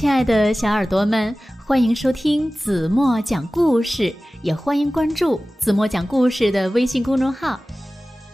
亲爱的小耳朵们，欢迎收听子墨讲故事，也欢迎关注子墨讲故事的微信公众号。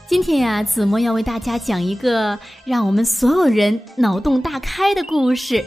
今天呀，子墨要为大家讲一个让我们所有人脑洞大开的故事。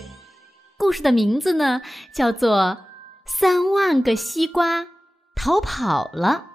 故事的名字呢，叫做《三万个西瓜逃跑了》。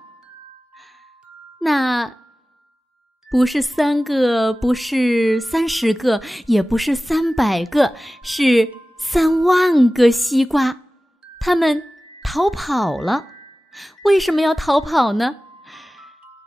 那不是三个，不是三十个，也不是三百个，是三万个西瓜。他们逃跑了。为什么要逃跑呢？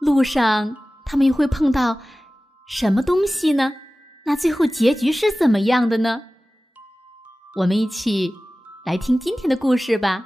路上他们又会碰到什么东西呢？那最后结局是怎么样的呢？我们一起来听今天的故事吧，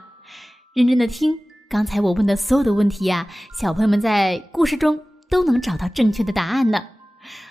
认真的听。刚才我问的所有的问题呀，小朋友们在故事中都能找到正确的答案呢。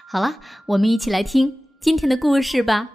好了，我们一起来听今天的故事吧。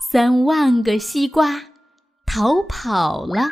三万个西瓜逃跑了，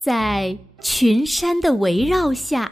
在群山的围绕下，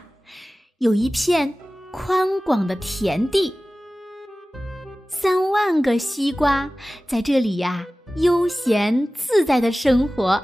有一片宽广的田地。三万个西瓜在这里呀，悠闲自在的生活。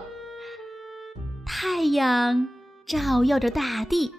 太阳照耀着大地，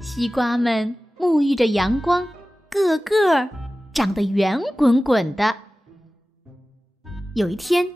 西瓜们沐浴着阳光，个个长得圆滚滚的。有一天，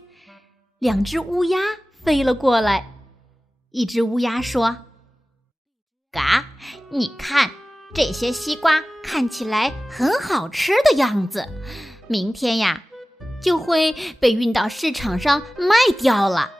两只乌鸦飞了过来，一只乌鸦说：“嘎，你看这些西瓜看起来很好吃的样子。”明天呀，就会被运到市场上卖掉了。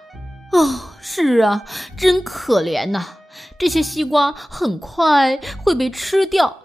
哦，是啊，真可怜呐！这些西瓜很快会被吃掉，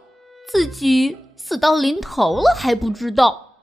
自己死到临头了还不知道。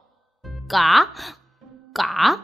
嘎，嘎。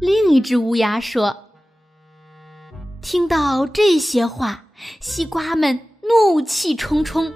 另一只乌鸦说：“听到这些话，西瓜们怒气冲冲。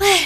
喂！”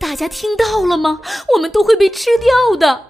大家听到了吗？我们都会被吃掉的。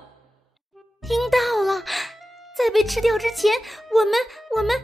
听到了，在被吃掉之前，我们我们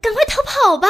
赶快逃跑吧。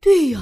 对呀，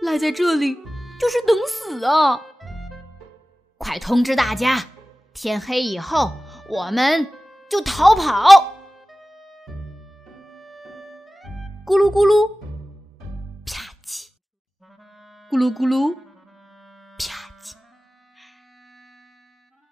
赖在这里就是等死啊！快通知大家，天黑以后我们就逃跑。咕噜咕噜，啪叽，咕噜咕噜。啪叽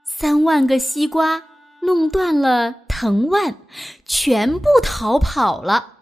三万个西瓜弄断了藤蔓，全部逃跑了。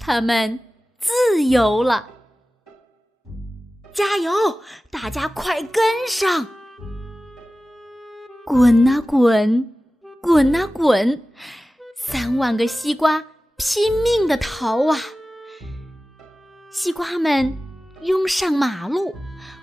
他们自由了。加油！大家快跟上！滚啊滚，滚啊滚！三万个西瓜拼命的逃啊！西瓜们拥上马路，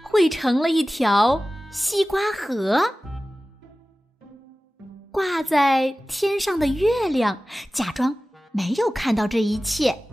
汇成了一条西瓜河。挂在天上的月亮假装没有看到这一切。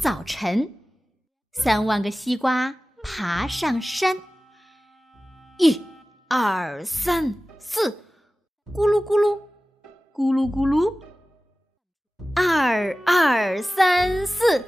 早晨，三万个西瓜爬上山，一、二、三、四，咕噜咕噜，咕噜咕噜，二、二、三、四，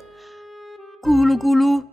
咕噜咕噜，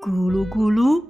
咕噜咕噜，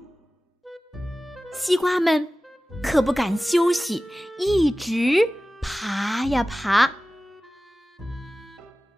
西瓜们。可不敢休息，一直爬呀爬。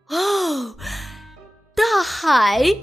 哦，大海！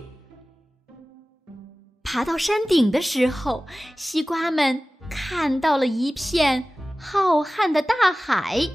爬到山顶的时候，西瓜们看到了一片浩瀚的大海。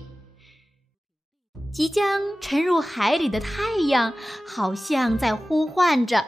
即将沉入海里的太阳，好像在呼唤着：“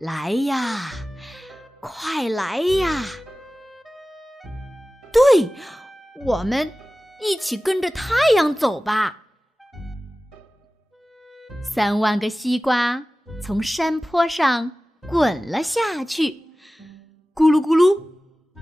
来呀，快来呀！”对，我们一起跟着太阳走吧。三万个西瓜从山坡上滚了下去，咕噜咕噜，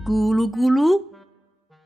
咕噜咕噜，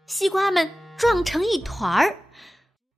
西瓜们撞成一团儿，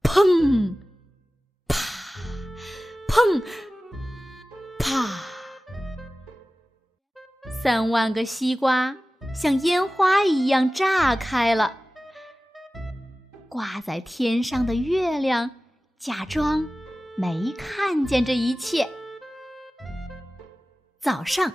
砰，啪，砰，啪，三万个西瓜。像烟花一样炸开了。挂在天上的月亮假装没看见这一切。早上，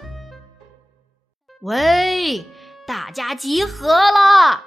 喂，大家集合了！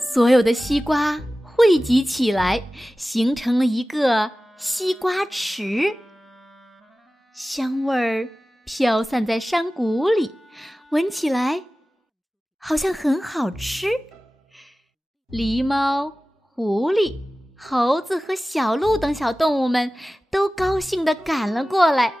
所有的西瓜汇集起来，形成了一个西瓜池，香味儿飘散在山谷里，闻起来好像很好吃。狸猫、狐狸、猴子和小鹿等小动物们都高兴地赶了过来。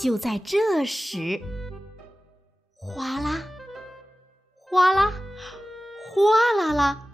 就在这时，哗啦，哗啦，哗啦啦，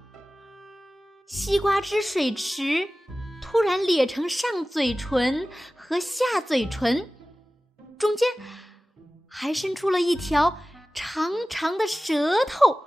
西瓜汁水池突然裂成上嘴唇和下嘴唇，中间还伸出了一条长长的舌头。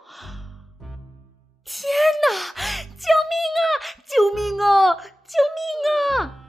天哪！救命啊！救命啊！救命啊！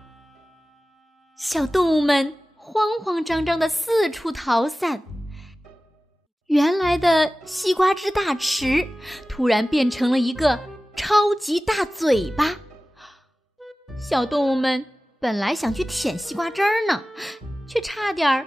小动物们。慌慌张张的四处逃散。原来的西瓜汁大池突然变成了一个超级大嘴巴。小动物们本来想去舔西瓜汁儿呢，却差点儿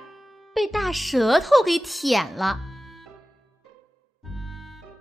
被大舌头给舔了。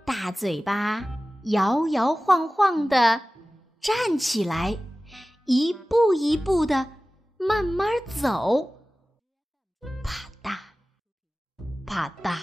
大嘴巴摇摇晃晃的站起来，一步一步的慢慢走。啪嗒，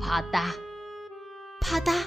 啪嗒，啪嗒。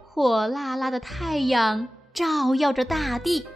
火辣辣的太阳照耀着大地，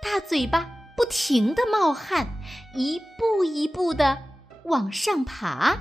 大嘴巴不停的冒汗，一步一步的往上爬。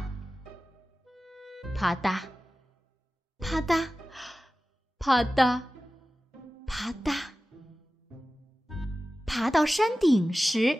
啪嗒，啪嗒，啪嗒，啪嗒。爬到山顶时。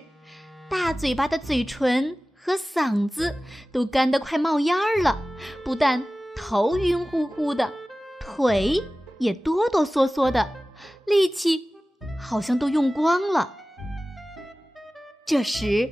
大嘴巴的嘴唇和嗓子都干得快冒烟儿了，不但头晕乎乎的，腿也哆哆嗦嗦的，力气好像都用光了。这时，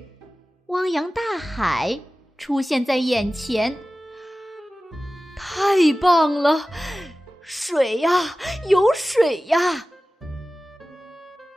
汪洋大海出现在眼前，太棒了！水呀，有水呀！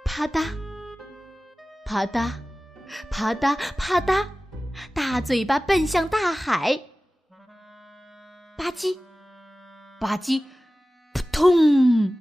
啪嗒，啪嗒。啪嗒啪嗒，大嘴巴奔向大海。吧唧，吧唧，扑通！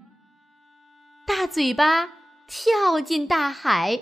大嘴巴跳进大海，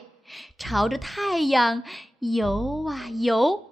朝着太阳游啊游。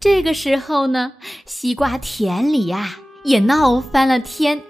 这个时候呢，西瓜田里呀也闹翻了天，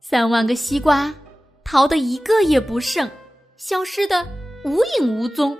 三万个西瓜逃得一个也不剩。消失的无影无踪，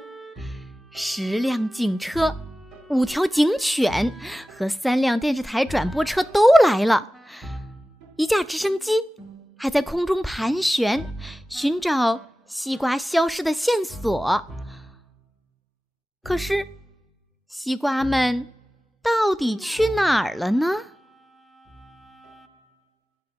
十辆警车、五条警犬和三辆电视台转播车都来了，一架直升机还在空中盘旋，寻找西瓜消失的线索。可是，西瓜们到底去哪儿了呢？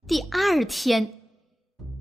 第二天，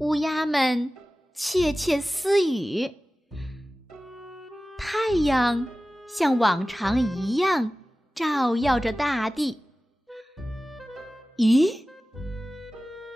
乌鸦们。窃窃私语。太阳像往常一样照耀着大地。咦，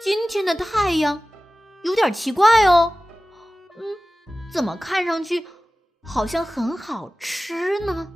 今天的太阳有点奇怪哦。嗯，怎么看上去好像很好吃呢？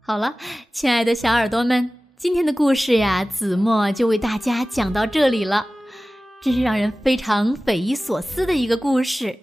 好了，亲爱的小耳朵们。今天的故事呀，子墨就为大家讲到这里了。真是让人非常匪夷所思的一个故事。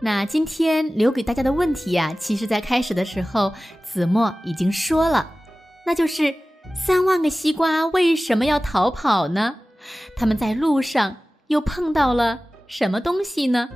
那今天留给大家的问题呀，其实在开始的时候，子墨已经说了，那就是三万个西瓜为什么要逃跑呢？他们在路上又碰到了什么东西呢？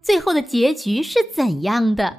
最后的结局是怎样的？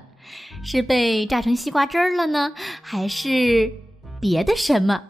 是被榨成西瓜汁儿了呢，还是？别的什么？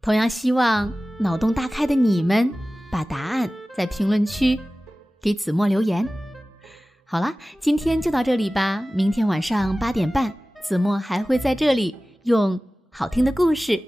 同样希望脑洞大开的你们把答案在评论区给子墨留言。好了，今天就到这里吧。明天晚上八点半，子墨还会在这里用好听的故事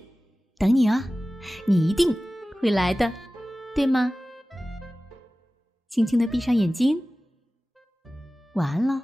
等你哦。你一定会来的，对吗？轻轻的闭上眼睛，晚安喽。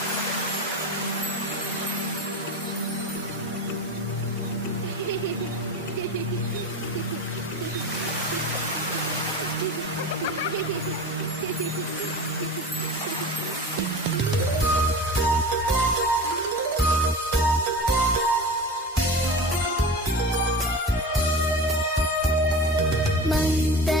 mantap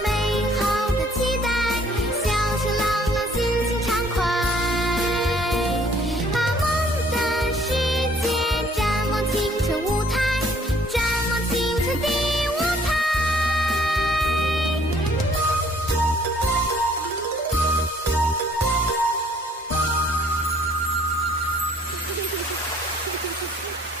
フフフフフフフフフフ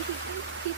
フフフフ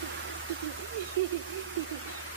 フフフフフ